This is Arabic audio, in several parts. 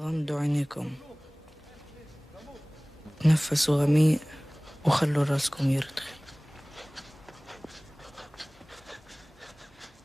غمضوا عينيكم. تنفسوا غميق وخلوا راسكم يرتخي.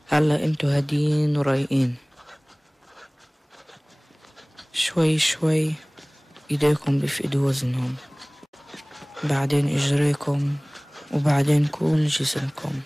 هلا أنتوا هاديين ورايقين. شوي شوي ايديكم بيفقدوا وزنهم. بعدين اجريكم وبعدين كل جسمكم.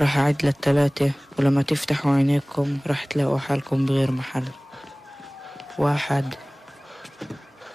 راح أعد للتلاتة ولما تفتحوا عينيكم راح تلاقوا حالكم بغير محل. واحد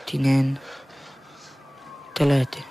اتنين تلاتة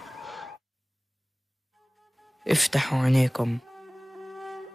افتحوا عينيكم.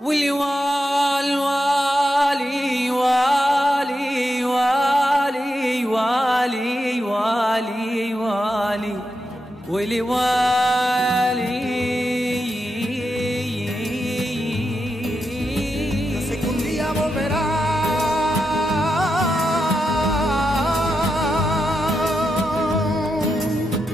واللي وال والي والي والي والي والي والي. والي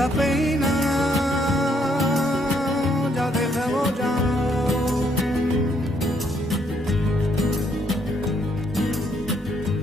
Esta pena ya dejemos ya.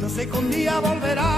Yo sé que un día volverá.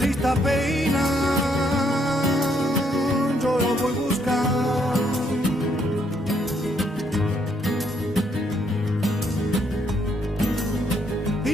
Esta pena yo lo voy a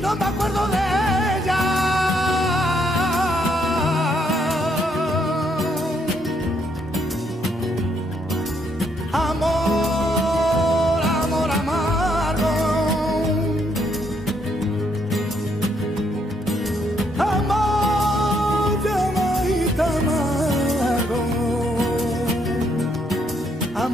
No me acuerdo de.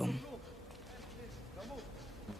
غمضوا عينيكم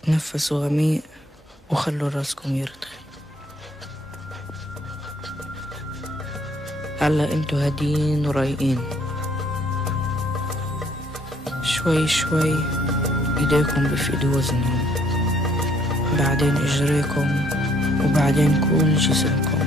تنفسوا غميق وخلوا راسكم يرتخي هلا أنتوا هاديين ورايقين. شوي شوي ايديكم بيفقدوا وزنهم بعدين اجريكم وبعدين كل جسمكم.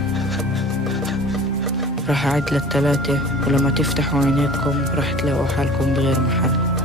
راح أعد للتلاتة ولما تفتحوا عينيكم راح تلاقوا حالكم بغير محل.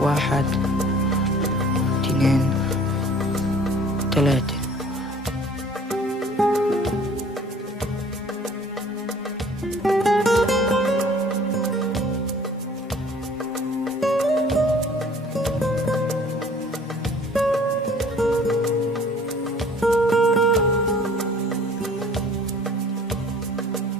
واحد اثنين تلاتة